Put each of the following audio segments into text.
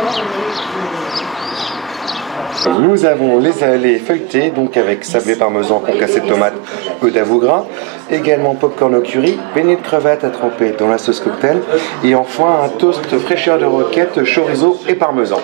Thank you. Nous avons les allées feuilletées, donc avec sablé parmesan, concassé de tomate, peu d'avoue gras. Également popcorn au curry, beignet de crevettes à tremper dans la sauce cocktail. Et enfin un toast fraîcheur de roquette, chorizo et parmesan.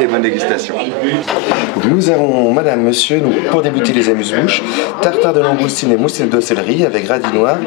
Et bonne dégustation. Nous avons, madame, monsieur, donc, pour débuter les amuse-bouches, tartare de langoustine et mousseline de céleri avec radis noir.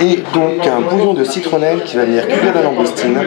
Et donc un bouillon de citronnelle qui va venir cuire la langoustine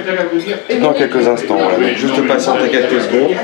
dans quelques instants. Voilà, donc juste patienter quelques secondes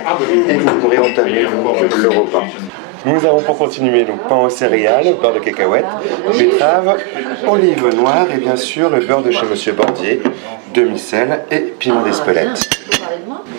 et vous pourrez entamer le repas. Nous avons pour continuer donc pain aux céréales, beurre de cacahuète, betterave, olive noire et bien sûr le beurre de chez Monsieur Bordier, demi-sel et piment d'Espelette.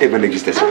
Et bonne dégustation.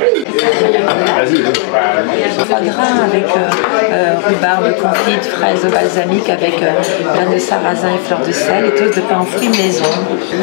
Foie gras avec euh, euh, rhubarbe confite, fraises balsamiques avec euh, graines de sarrasin et fleurs de sel et toast de pain en fruits maison.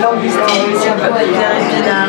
Langoustine aussi un peu de bière épinard,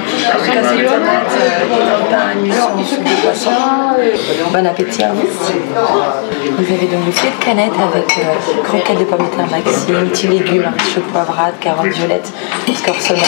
Bon appétit à vous. Vous avez donc le filet de canette avec euh, croquettes de pommes de terre maxime, petits légumes, artichauts poivrades, carottes violettes, scorsonnaire,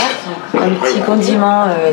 un petit condiment euh,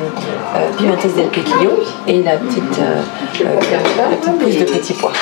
euh, del pequillo et la petite, euh, euh, pousse de petits pois.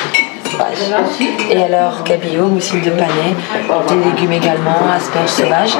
Et alors cabillaud, moussine de panais, des légumes également, asperges sauvages,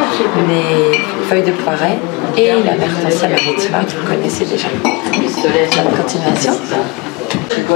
les feuilles de poiret et la mertensia maritima que vous connaissez déjà. Bonne continuation.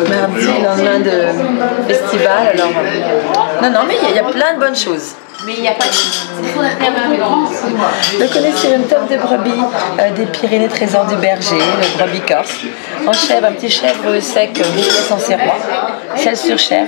Mardi, lendemain de festival, alors. Non, non, mais il y a- il y, a plein de bonnes choses. Mais il n'y a pas de. Donc on est sur une tome de brebis euh, des Pyrénées Trésor du Berger, le brebis corse. En chèvre, un petit chèvre sec euh, bouclé sans serrois, sel sur chair,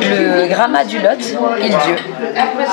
le grammat du Lot, il-dieu.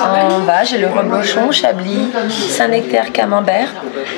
En vache, le reblochon, chablis, Saint-Nectaire, camembert,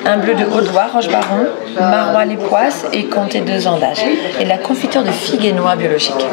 un bleu de Haute-Loire, Roche-Baron, marois les poisses et comté de Zandage. Et la confiture de figues et noix biologiques.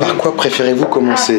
Par quoi préférez-vous commencer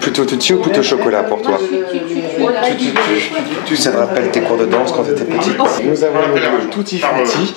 Plutôt tutti ou plutôt chocolat pour toi Tu, ça te rappelle tes cours de danse quand tu étais petite Nous avons le tutti frutti,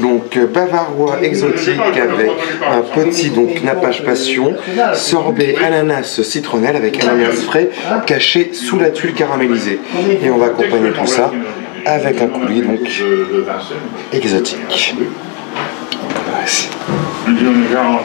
donc euh, bavarois exotique avec un petit donc nappage passion, sorbet ananas citronnelle avec ananas frais caché sous la tuile caramélisée. Et on va accompagner tout ça avec un coulis donc exotique.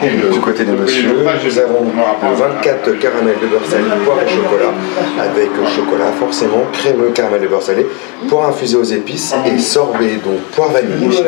Et du côté de monsieur, nous avons le 24 caramel de beurre salé, poire et chocolat, avec chocolat forcément, crémeux caramel de beurre salé, poire infusée aux épices et sorbet, donc poire vanille.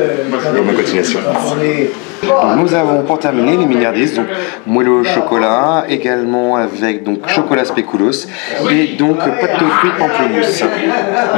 Continuation. Donc, nous avons pour terminer les milliardises, donc moelleux au chocolat, également avec donc chocolat spéculoos et donc pâte de fruits pamplemousse.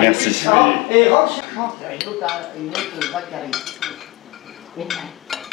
Merci.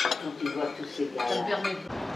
Quand tu vois tous ces gars.